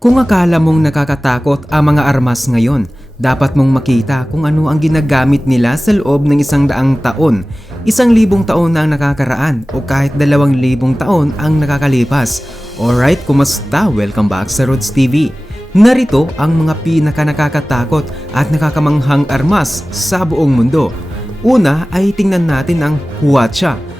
Kung akala mong nakakatakot ang mga armas ngayon, dapat mong makita kung ano ang ginagamit nila sa loob ng isang daang taon, isang libong taon na ang nakakaraan o kahit dalawang libong taon ang nakakalipas. Alright, kumusta? Welcome back sa Rods TV. Narito ang mga pinaka nakakatakot at nakakamanghang armas sa buong mundo. Una ay tingnan natin ang Huacha.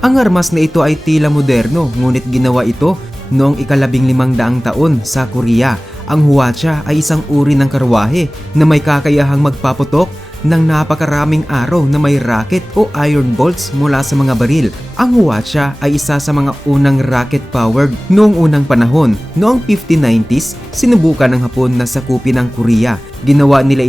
Ang armas na ito ay tila moderno ngunit ginawa ito noong ikalabing limang daang taon sa Korea. Ang Huacha ay isang uri ng karwahe na may kakayahang magpaputok ng napakaraming araw na may rocket o iron bolts mula sa mga baril. Ang Huacha ay isa sa mga unang rocket-powered noong unang panahon. Noong 1590s, sinubukan ng Hapon na sakupin ang Korea. Ginawa nila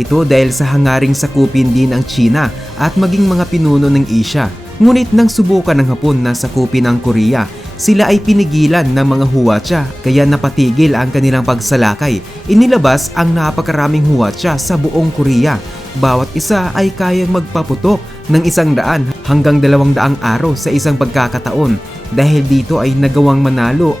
ito dahil sa hangaring sakupin din ang China at maging mga pinuno ng Asia. Ngunit nang subukan ng Hapon na sakupin ang Korea, sila ay pinigilan ng mga huwatsa kaya napatigil ang kanilang pagsalakay. Inilabas ang napakaraming huwatsa sa buong Korea. Bawat isa ay kayang magpaputok ng isang daan hanggang dalawang daang araw sa isang pagkakataon. Dahil dito ay nagawang manalo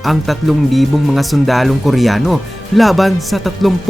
ang 3,000 mga sundalong Koreano laban sa 30,000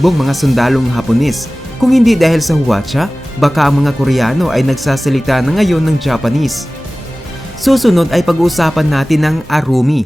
mga sundalong Hapones. Kung hindi dahil sa huwatsa, baka ang mga Koreano ay nagsasalita na ngayon ng Japanese. Susunod ay pag-uusapan natin ng arumi.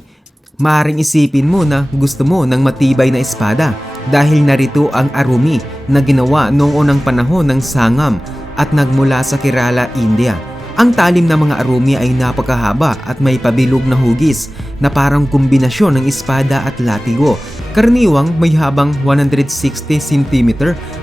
Maaring isipin mo na gusto mo ng matibay na espada dahil narito ang arumi na ginawa noong unang panahon ng sangam at nagmula sa Kerala, India. Ang talim ng mga arumi ay napakahaba at may pabilog na hugis na parang kombinasyon ng espada at latigo. Karaniwang may habang 160 cm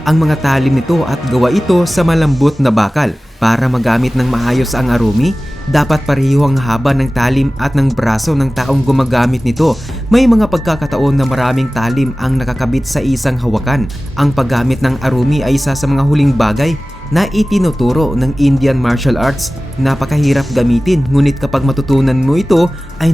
ang mga talim nito at gawa ito sa malambot na bakal. Para magamit ng maayos ang arumi, dapat pareho ang haba ng talim at ng braso ng taong gumagamit nito. May mga pagkakataon na maraming talim ang nakakabit sa isang hawakan. Ang paggamit ng arumi ay isa sa mga huling bagay na itinuturo ng Indian martial arts. Napakahirap gamitin ngunit kapag matutunan mo ito ay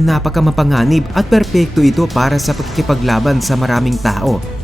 napakamapanganib at perpekto ito para sa pagkikipaglaban sa maraming tao.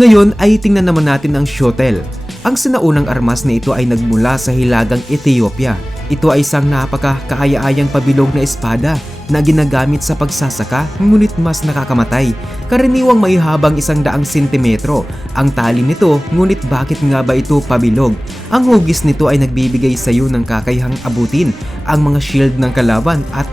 Ngayon ay tingnan naman natin ang shotel. Ang sinaunang armas na ito ay nagmula sa hilagang Ethiopia. Ito ay isang napaka-kaaya-ayang pabilog na espada na ginagamit sa pagsasaka ngunit mas nakakamatay. Karaniwang may habang isang daang sentimetro. Ang talim nito ngunit bakit nga ba ito pabilog? Ang hugis nito ay nagbibigay sa iyo ng kakayahang abutin ang mga shield ng kalaban at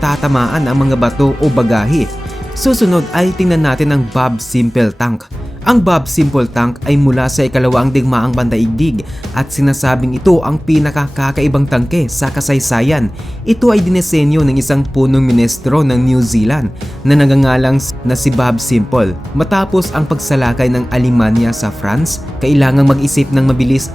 tatamaan ang mga bato o bagahe. Susunod ay tingnan natin ang Bob Simple Tank. Ang Bob Simple Tank ay mula sa ikalawang digmaang bandaigdig at sinasabing ito ang pinakakakaibang tangke sa kasaysayan. Ito ay dinesenyo ng isang punong ministro ng New Zealand na nagangalang na si Bob Simple. Matapos ang pagsalakay ng Alemanya sa France, kailangang mag-isip ng mabilis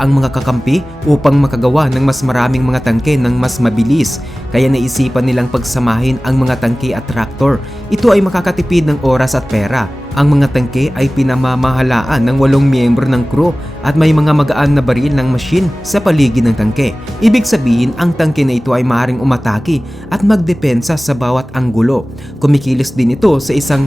ang mga kakampi upang makagawa ng mas maraming mga tangke ng mas mabilis. Kaya naisipan nilang pagsamahin ang mga tangke at traktor. Ito ay makakatipid ng oras at pera ang mga tangke ay pinamamahalaan ng walong miyembro ng crew at may mga magaan na baril ng machine sa paligid ng tangke. Ibig sabihin, ang tangke na ito ay maaaring umatake at magdepensa sa bawat anggulo. Kumikilos din ito sa isang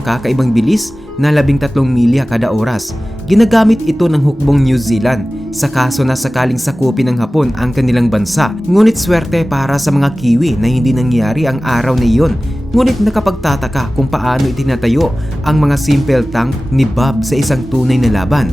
kakaibang bilis na 13 milya kada oras. Ginagamit ito ng hukbong New Zealand sa kaso na sakaling sakupin ng Hapon ang kanilang bansa. Ngunit swerte para sa mga Kiwi na hindi nangyari ang araw na iyon Ngunit nakapagtataka kung paano itinatayo ang mga simple tank ni Bob sa isang tunay na laban.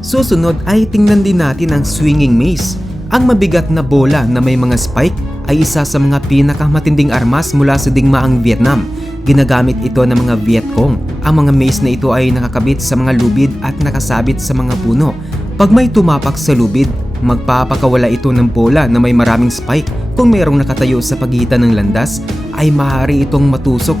Susunod ay tingnan din natin ang swinging mace. Ang mabigat na bola na may mga spike ay isa sa mga pinakamatinding armas mula sa digmaang Vietnam. Ginagamit ito ng mga Vietcong. Ang mga mace na ito ay nakakabit sa mga lubid at nakasabit sa mga puno. Pag may tumapak sa lubid, magpapakawala ito ng bola na may maraming spike. Kung mayroong nakatayo sa pagitan ng landas, ay maaari itong matusok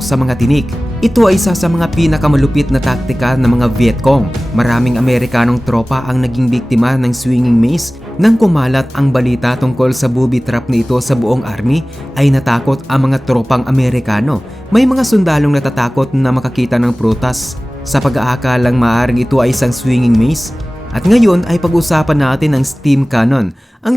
sa mga tinik. Ito ay isa sa mga pinakamalupit na taktika ng mga Vietcong. Maraming Amerikanong tropa ang naging biktima ng swinging mace nang kumalat ang balita tungkol sa booby trap na ito sa buong army ay natakot ang mga tropang Amerikano. May mga sundalong natatakot na makakita ng prutas sa pag-aakalang maaaring ito ay isang swinging mace at ngayon ay pag-usapan natin ang steam cannon. Ang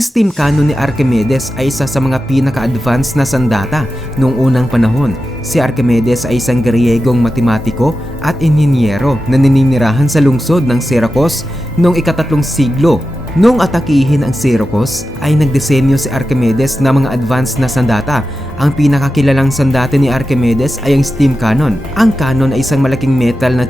steam cannon ni Archimedes ay isa sa mga pinaka-advanced na sandata noong unang panahon. Si Archimedes ay isang Griegong matematiko at inhinyero na nininirahan sa lungsod ng Syracuse noong ikatatlong siglo Noong atakihin ang Syracuse, ay nagdisenyo si Archimedes ng mga advanced na sandata. Ang pinakakilalang sandata ni Archimedes ay ang steam cannon. Ang cannon ay isang malaking metal na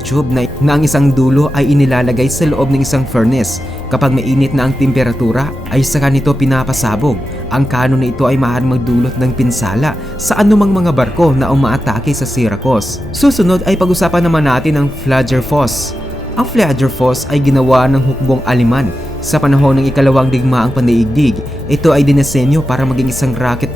tube na, na ang isang dulo ay inilalagay sa loob ng isang furnace. Kapag mainit na ang temperatura, ay saka nito pinapasabog. Ang cannon na ito ay maaaring magdulot ng pinsala sa anumang mga barko na umaatake sa Syracuse. Susunod ay pag-usapan naman natin ang Flagerfoss. Ang Flagerfoss ay ginawa ng hukbong Aliman sa panahon ng ikalawang digmaang pandaigdig, ito ay dinesenyo para maging isang rocket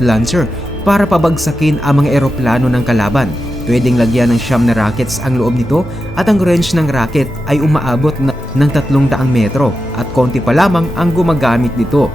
launcher para pabagsakin ang mga eroplano ng kalaban. Pwedeng lagyan ng siyam na rockets ang loob nito at ang range ng rocket ay umaabot na, ng 300 metro at konti pa lamang ang gumagamit nito.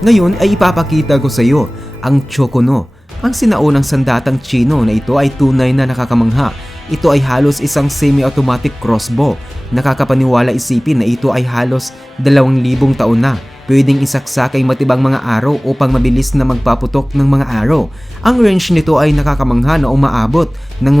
Ngayon ay ipapakita ko sa iyo ang Chokono, ang sinaunang sandatang Chino na ito ay tunay na nakakamangha. Ito ay halos isang semi-automatic crossbow Nakakapaniwala isipin na ito ay halos 2,000 taon na. Pwedeng isaksak ay matibang mga araw upang mabilis na magpaputok ng mga araw. Ang range nito ay nakakamangha na umaabot ng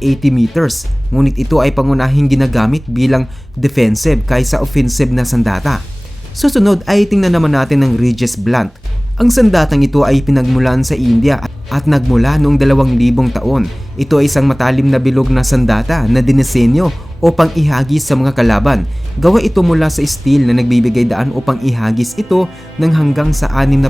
180 meters. Ngunit ito ay pangunahing ginagamit bilang defensive kaysa offensive na sandata. Susunod ay tingnan naman natin ng Regis Blunt. Ang sandatang ito ay pinagmulan sa India at nagmula noong 2,000 taon. Ito ay isang matalim na bilog na sandata na dinesenyo upang ihagis sa mga kalaban. Gawa ito mula sa steel na nagbibigay daan upang ihagis ito ng hanggang sa 60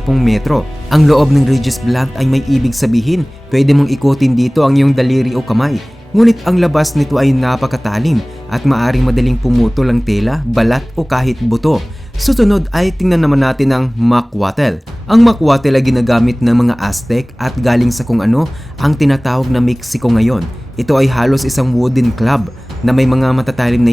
metro. Ang loob ng Regis Blunt ay may ibig sabihin, pwede mong ikutin dito ang iyong daliri o kamay. Ngunit ang labas nito ay napakatalim at maaring madaling pumutol ang tela, balat o kahit buto. Susunod ay tingnan naman natin ang makwattel. Ang makwattel ay ginagamit ng mga Aztec at galing sa kung ano ang tinatawag na Mexico ngayon. Ito ay halos isang wooden club na may mga matatalim na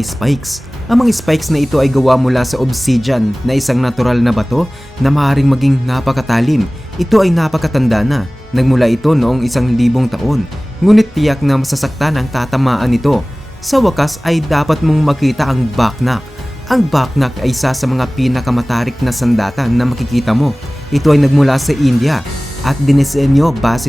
spikes. Ang mga spikes na ito ay gawa mula sa obsidian na isang natural na bato na maaaring maging napakatalim. Ito ay napakatanda na. Nagmula ito noong isang libong taon. Ngunit tiyak na masasaktan ang tatamaan nito. Sa wakas ay dapat mong makita ang backnock. Ang backnock ay isa sa mga pinakamatarik na sandata na makikita mo. Ito ay nagmula sa India at dinisenyo base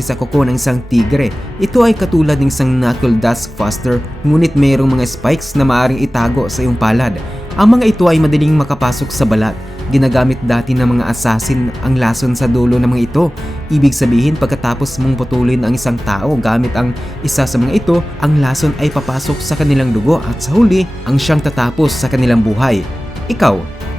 sa kuko ng isang tigre. Ito ay katulad ng isang knuckle dust faster ngunit mayroong mga spikes na maaring itago sa iyong palad. Ang mga ito ay madaling makapasok sa balat. Ginagamit dati ng mga assassin ang lason sa dulo ng mga ito. Ibig sabihin pagkatapos mong putulin ang isang tao gamit ang isa sa mga ito, ang lason ay papasok sa kanilang dugo at sa huli ang siyang tatapos sa kanilang buhay. Ikaw,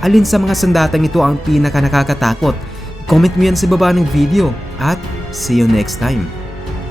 alin sa mga sandatang ito ang pinaka nakakatakot Comment mo yan sa baba ng video at see you next time.